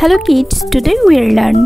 Hello kids, today we'll learn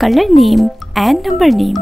color name and number name.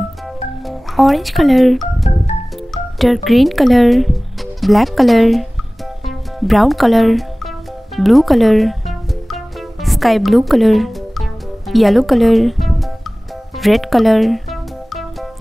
Orange color, dark green color, black color, brown color, blue color, sky blue color, yellow color, red color,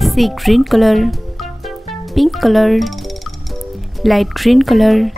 sea green color, pink color, light green color,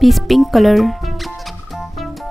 peace pink color,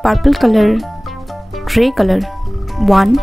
purple color, gray color. 1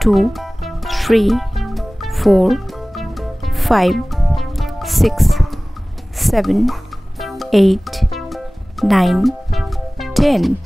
2 3 4 5 6 7 8 9 10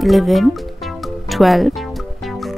11 12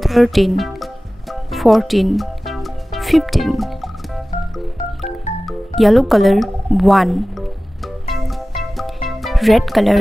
13 14 15 yellow color 1 red color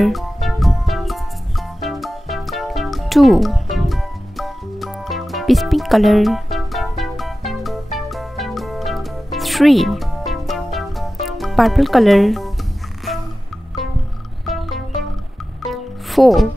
2 peace pink color 3 purple color 4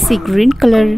sea green color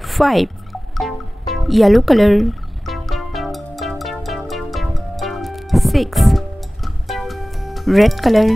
5 yellow color 6 red color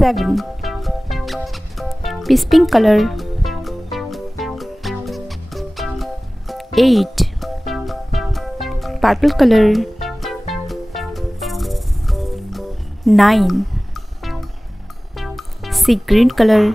7 peace pink color. 8 purple color. 9 sea green color.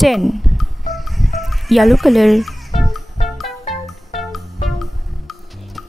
10 yellow color.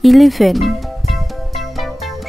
11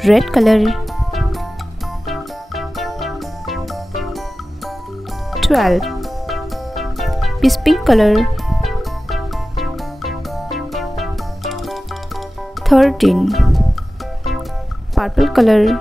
red color 12 peace pink color. 13 purple color.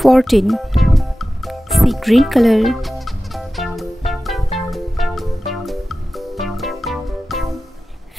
14 sea green color.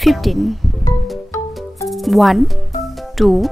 15 1 2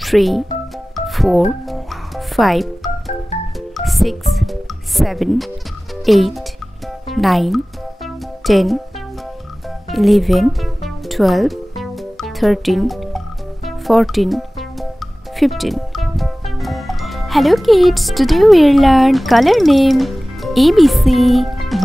3 4 5 6 7 8 9 10 11 12 13 14 15 Hello kids, today we'll learn color name ABC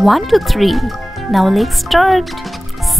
1 to 3. Now let's start.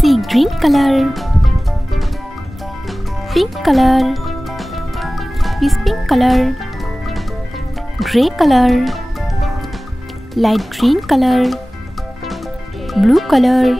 sea green color, pink color, peace pink color, gray color, light green color, blue color,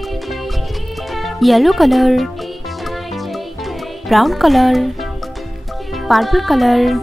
yellow color, brown color, purple color,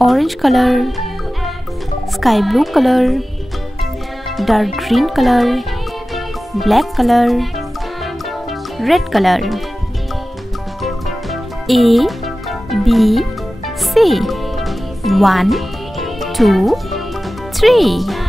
orange color, sky blue color, dark green color, black color, red color. A B C 1 2 3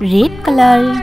Red color.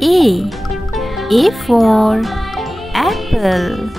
A A for apple.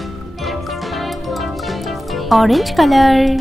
Orange color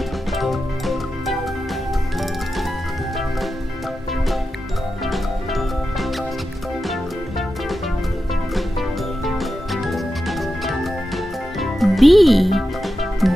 B.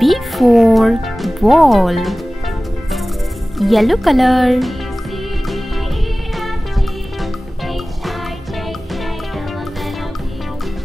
B for ball. Yellow color.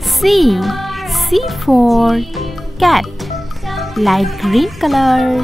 C. C for cat. Light green color.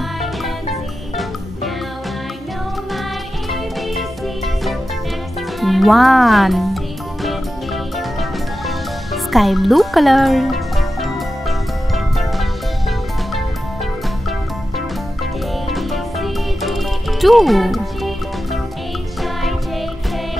One. Sky blue color two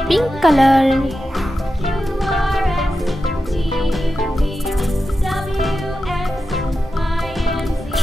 pink color.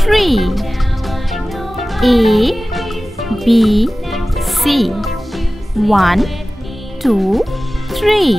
Three. A B C. One two, three.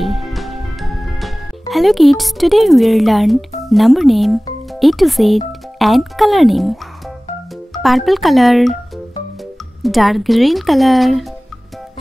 Hello kids, today we will learn number name, A to Z and color name. Purple color, dark green color,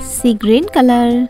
sea green color,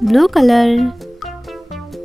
blue color,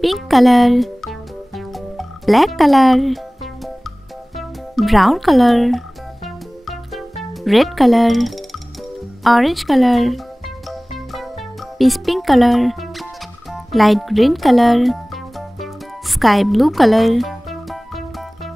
pink color, black color, brown color, red color, orange color, peach pink color, light green color, sky blue color,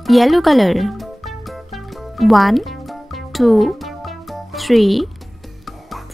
yellow color. 1, 2, 3,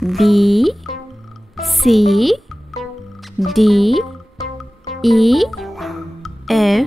B C D E F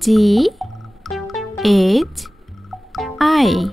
G H I.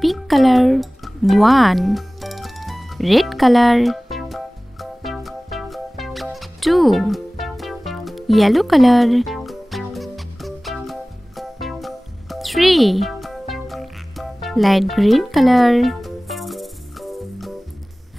Pink color 1 Red color 2 Yellow color 3 Light green color.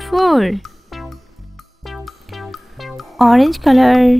4 Orange color.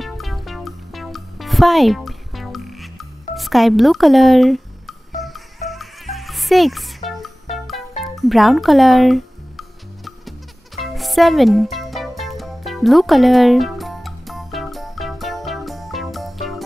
5 Sky blue color. 6 Brown color. 7 Blue color.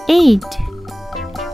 8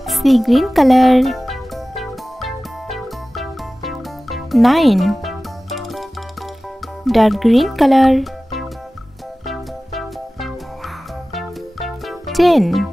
Sea green color 9 Dark green color. 10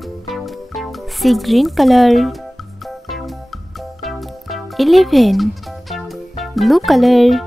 Sea green color. 11 Blue color.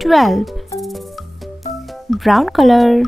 12 Brown color.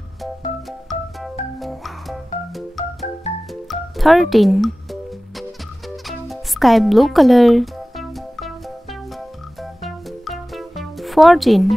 13 Sky blue color. 14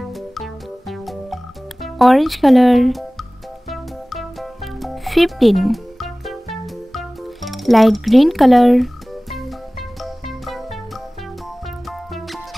Orange color. 15 Light green color.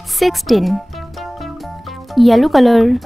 16 Yellow color.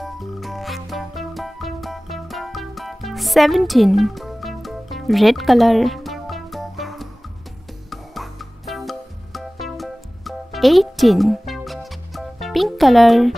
17 Red color 18 Pink color.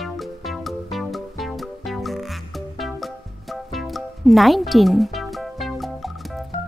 19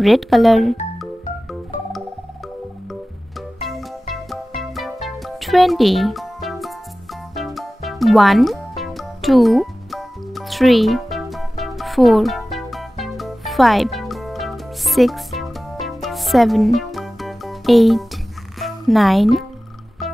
Red color. 20 1 2 3 4 5 6 7 8 9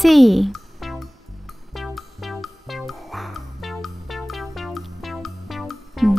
C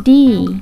D.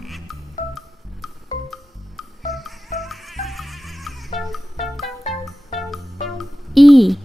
E.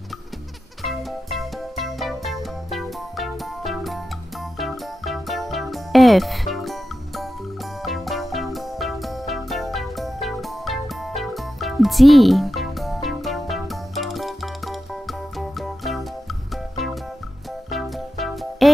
F. G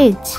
H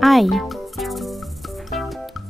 I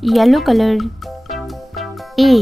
yellow color A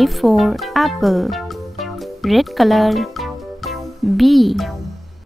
A for apple. Red color B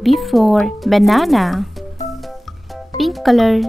B for banana. Pink color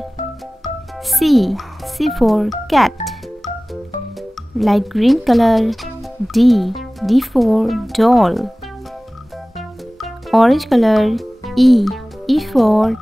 C C for cat. Light green color D D for doll. Orange color E E for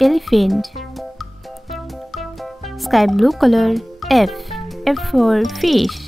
elephant. Sky blue color F. F for fish.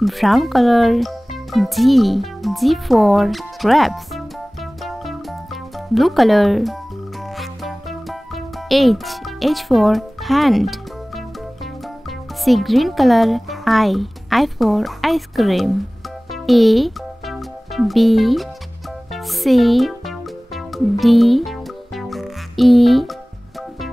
Brown color G. G for grapes blue color H. H for hand. C green color I. I for ice cream. A B C D E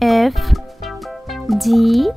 F G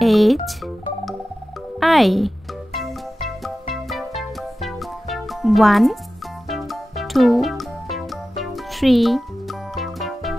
H I. One two three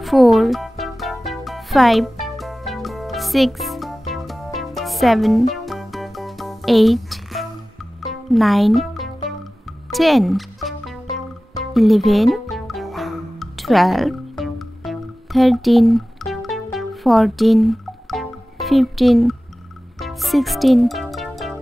four five six seven eight nine ten. eleven twelve thirteen fourteen fifteen sixteen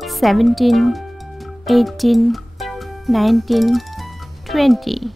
seventeen eighteen nineteen twenty.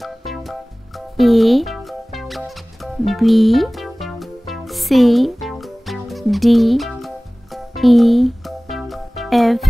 A B C D E F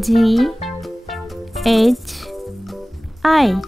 G H I